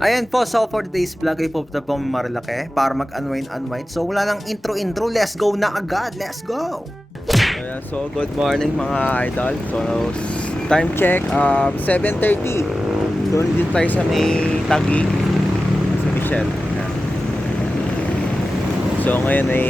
Ayan po, so for today's vlog ay pupunta po Marilake para mag-unwind-unwind. So wala nang intro-intro, let's go na agad, let's go! Ayan, so good morning mga idol. So time check, um, 7.30. So dito tayo sa may Taguig, sa Michelle. So ngayon ay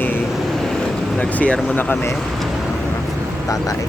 nag-CR muna kami. Tatay.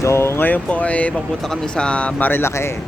So ngayon po ay papunta kami sa Marilake.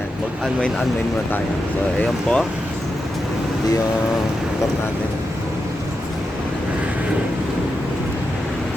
Ayan, mag-unwind, unwind muna tayo. So, ayun po. Ito yung motor natin.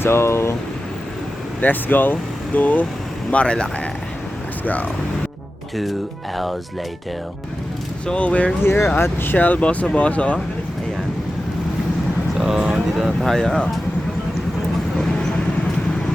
So, let's go to Marilake. Let's go. Two hours later. So, we're here at Shell Boso Boso. Ayan. So, dito na tayo.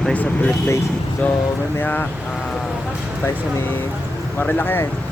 Tayo sa place. So, mamaya, ah, tayo sa may Marilake.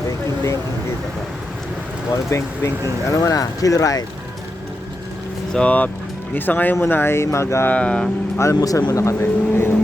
Banking, banking dito. Wall bank, banking. Ano mo na, chill ride. So, isa ngayon muna ay mag ah, almusal muna kami. Ayun.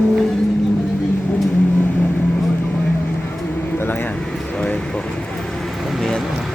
Ito lang yan. So, ayun po. Oh, may ano. ah.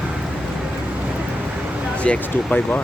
CX-251.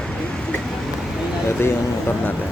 Ito yung motor natin.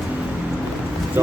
So,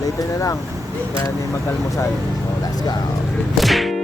later na lang. Kaya ni mag-almusal. So, let's go.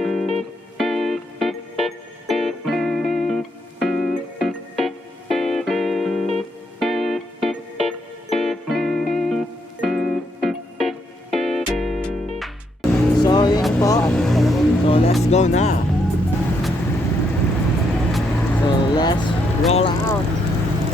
Go na. So, let's roll out.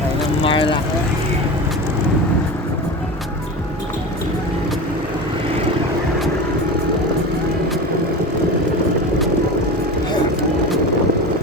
Kaya Marla.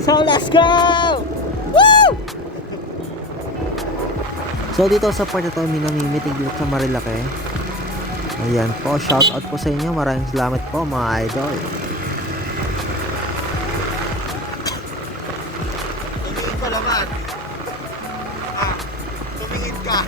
So, let's go! Woo! So, dito sa part na to, may namimitig dito sa Marilake. Ayan po, shout out po sa inyo. Maraming salamat po mga idol. Ka.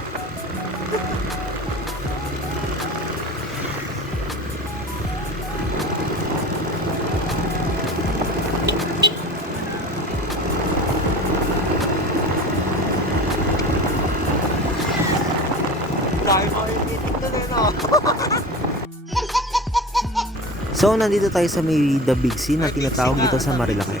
So, nandito tayo sa may The Big C na tinatawag dito sa Marilake.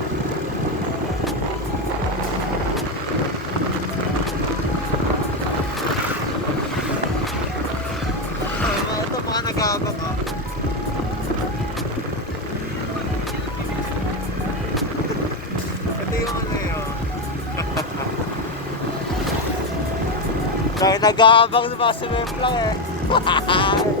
Dahil nag-aabang sa mga cement lang eh.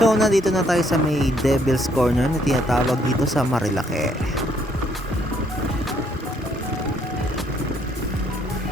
So, nandito na tayo sa may Devil's Corner na tinatawag dito sa Marilake.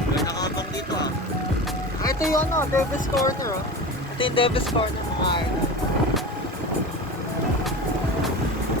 May nakaabang dito ah. Ah, ito yung ano, Davis Corner oh. Ito yung Davis Corner mga idol.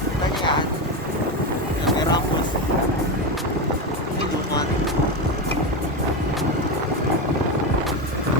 Kita niyo yan? Yan, May Ramos.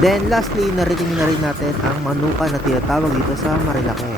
Then, lastly, nariting na rin natin ang manuka na tinatawag dito sa Marilake.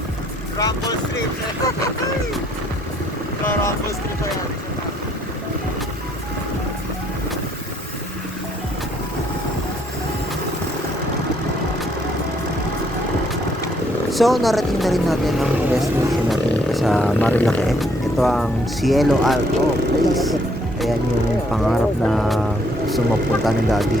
So, narating na rin natin ang destination natin dito sa Marilake. Ito ang Cielo Alto place. Ayan yung pangarap na gusto mapunta ni Daddy.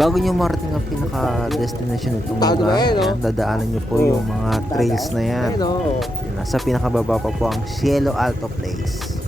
Bago nyo marating ang pinaka-destination nito mga, no? ayan, dadaanan nyo po yung mga trails na yan. Oh. Nasa pinakababa pa po ang Cielo Alto place.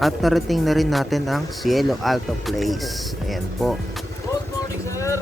At narating na rin natin ang Cielo Alto Place. Ayan po. Good morning, sir.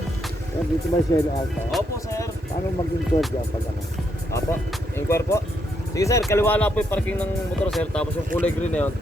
Dito ba Cielo Alto? Opo, sir. Paano mag-inquire dyan pag ano? Apo, inquire po. Sige sir, kaliwa lang po yung parking ng motor sir, tapos yung kulay green na yun.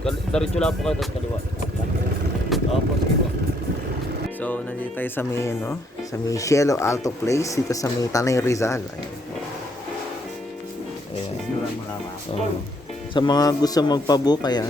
Kal- Diretso lang po kayo, tapos kaliwa. Apo, sige po. So, nandito tayo sa may, ano, sa may Cielo Alto Place, dito sa may Tanay Rizal. Ayan. Ayan. Oo. Sa mga gusto magpabook, ayan,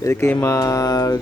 pwede kayo mag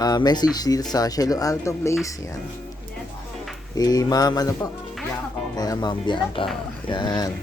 ah, message dito sa Cielo Alto Place. Yan. Eh, ma'am, ano po? Ayan, ma'am Bianca. Yan.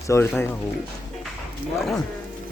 So, ulit tayo. Ayan.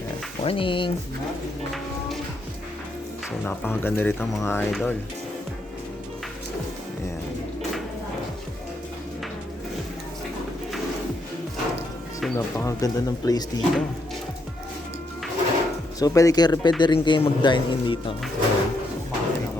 Yan. Morning. So, napakaganda rito mga idol. Ayan. So, napakaganda ng place dito. So, pwede, kayo, pwede rin kayo mag-dine in dito.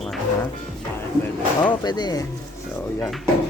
Man, ha? Oo, oh, pwede. So, yan. Din.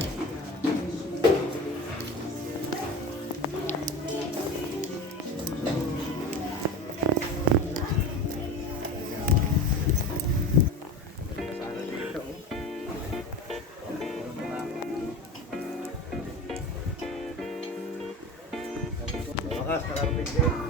Ganda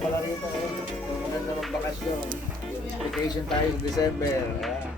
pala rito. Oh. Maganda magbakasyon. Vacation tayo sa December. Ayan.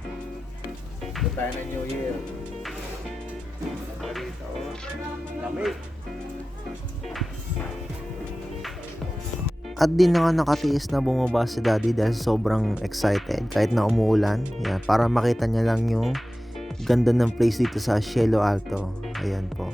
Ito tayo ng New Year. Ganda rito. Oh. Lamig. At din na nga nakatiis na bumaba si daddy dahil sobrang excited kahit na umuulan. Yan, para makita niya lang yung ganda ng place dito sa Cielo Alto. Ayan po.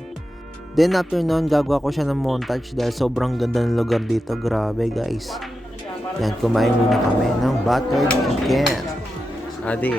Then after noon, gagawa ko siya ng montage dahil sobrang ganda ng lugar dito. Grabe guys. Yan, kumain muna kami ng buttered chicken. Adi.